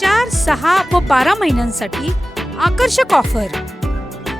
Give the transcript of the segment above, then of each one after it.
चार सहा व बारा महिन्यांसाठी आकर्षक ऑफर.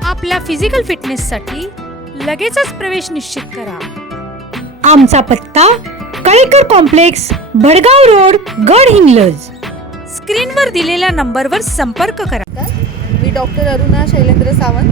आपल्या फिजिकल फिटनेससाठी लगेचच प्रवेश निश्चित करा. आमचा पत्ता कळेकर कॉम्प्लेक्स भडगाव रोड गड हिंगलज. स्क्रीनवर दिलेल्या नंबरवर संपर्क करा. मी डॉक्टर अरुणा शैलेंद्र सावंत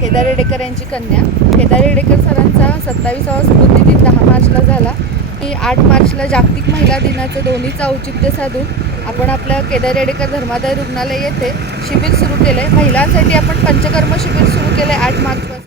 केदार रेडेकर यांची कन्या. केदार रेडेकर सरांचा सत्तावीसावा स्मृतिदिन दहा मार्चला झाला. की आठ मार्चला जागतिक महिला दिनाचं दोन्हीचं औचित्य साधून आपण आपल्या केदार रेडेकर धर्मादाय रुग्णालय येथे शिबिर सुरू केलं आहे महिलांसाठी आपण पंचकर्म शिबिर सुरू केलं आहे आठ मार्चपासून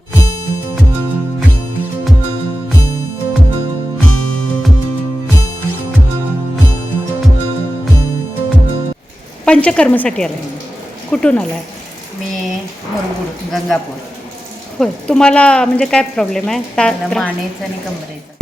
पंचकर्मसाठी आलाय. कुठून आलाय? मी मुरगुड गंगापूर. होय तुम्हाला म्हणजे काय प्रॉब्लेम आहे? ता- मला त्रा- मानेचं आणि कमरेचं.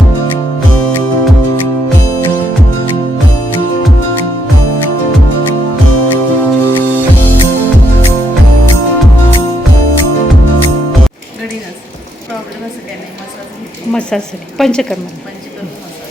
मसाजसाठी पंचकर्म. पंचकर्म मसाज.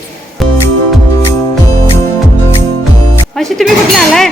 अशी तुम्ही कुठे आलाय?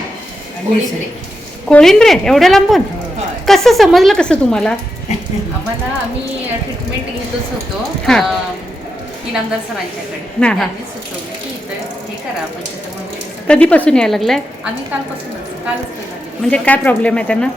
कोळिंद्रे एवढ्या लांबून? कसं समजलं कसं तुम्हाला? आम्हाला आम्ही ट्रीटमेंट घेतच होतो. इनामदार सरांच्याकडे. सुचवलं की हे करा कधीपासून यायला लागलाय? आम्ही कालपासूनच कालच म्हणजे काय प्रॉब्लेम आहे त्यांना?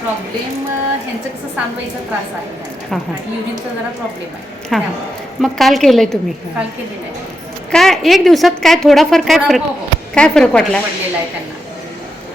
प्रॉब्लेम ह्यांचं कसं सांगवायचा त्रास आहे. हा, हा. युरिनचा जरा प्रॉब्लेम आहे. हां त्यामुळे. मग काल केलंय तुम्ही? काल केलेलं आहे. काय एक दिवसात काय थोडाफार काय थोडा- फरक हो, हो. काय फरक वाटला? पडलेला आहे त्यांना.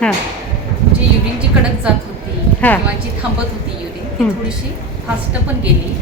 हां. जी युरिन जी कडक जात होती हा. किंवा जी थांबत होती युरिन ती हम्म. थोडीशी फास्ट पण गेली.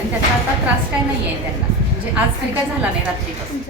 आणि त्याचा आता त्रास काय नाही आहे त्यांना. म्हणजे आज तरी काय झाला नाही रात्रीपासून.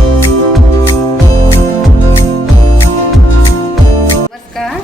नमस्कार.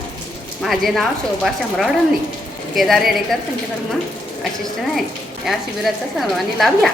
माझे नाव शोभा शमराव ढमणे केदार रेडेकर पंचकर्म असिस्टंट आहे या शिबिराचा सर्वांनी लाभ घ्या.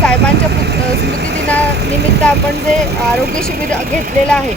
साहेबांच्या पुत- अ, स्मृतिदिनानिमित्त आपण जे आरोग्य शिबिर घेतलेलं आहे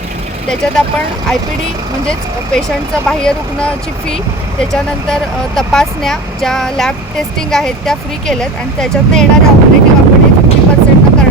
त्याच्यात आपण आय पी डी म्हणजेच पेशंटचं बाह्य रुग्णाची फी त्याच्यानंतर तपासण्या ज्या लॅब टेस्टिंग आहेत त्या फ्री केल्यात आणि त्याच्यातनं येणाऱ्या ऑपरेटिव्ह आपण हे फिफ्टी पर्सेंटनं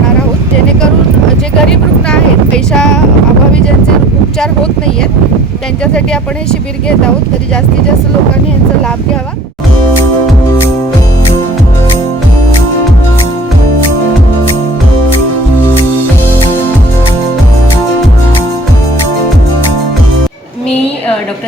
जेणेकरून जे गरीब रुग्ण आहेत पैशा अभावी ज्यांचे उपचार होत नाही आहेत त्यांच्यासाठी आपण हे शिबिर घेत आहोत. तरी जास्तीत जास्त लोकांनी यांचा लाभ घ्यावा.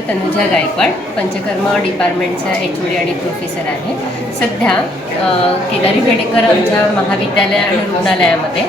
तनुजा गायकवाड पंचकर्म डिपार्टमेंटचा एच ओ डी आणि प्रोफेसर आहे. सध्या केदारी बेडेकर आमच्या महाविद्यालय आणि रुग्णालयामध्ये.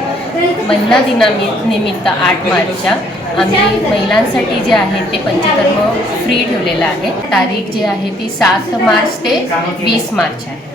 महिला दिनामि निमित्त आठ मार्चच्या आम्ही महिलांसाठी जे आहे ते पंचकर्म फ्री ठेवलेलं आहे. तारीख जी आहे ती सात मार्च ते वीस मार्च आहे.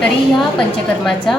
तरी ह्या पंचकर्माचा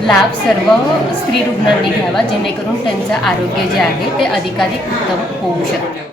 लाभ सर्व स्त्री रुग्णांनी घ्यावा जेणेकरून त्यांचं आरोग्य जे आहे ते अधिकाधिक उत्तम होऊ शकते.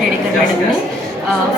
रेडेकर मॅडमने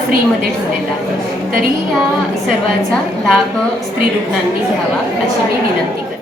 फ्रीमध्ये ठेवलेला आहे. तरी या सर्वांचा लाभ स्त्री रुग्णांनी घ्यावा अशी मी विनंती करते.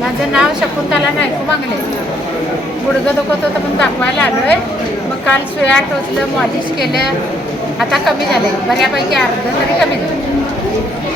माझं नाव शकुंतला नायकू मागले. गुडगं दुखत होतं पण दाखवायला आलो आहे मग काल सुया टोचलं मॉलिश केलं. आता कमी झाले बऱ्यापैकी अर्ध तरी कमी झालं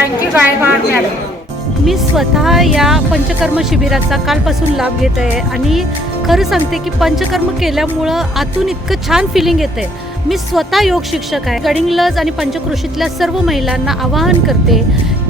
थँक्यू गायकवाड मॅडम मी स्वतः या पंचकर्म शिबिराचा कालपासून लाभ घेत आहे आणि खरं सांगते की पंचकर्म केल्यामुळं आतून इतकं छान फिलिंग आहे मी स्वतः योग शिक्षक आहे. गडिंग्लज आणि पंचकृषीतल्या सर्व महिलांना आवाहन करते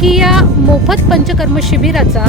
की या मोफत पंचकर्म शिबिराचा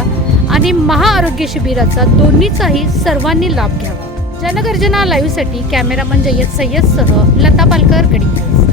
आणि महाआरोग्य शिबिराचा दोन्हीचाही सर्वांनी लाभ घ्यावा. जनगर्जना लाईव्हसाठी कॅमेरामन जय्यद सय्यदसह लता पालकर गडिंग्लज